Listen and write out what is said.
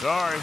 Sorry.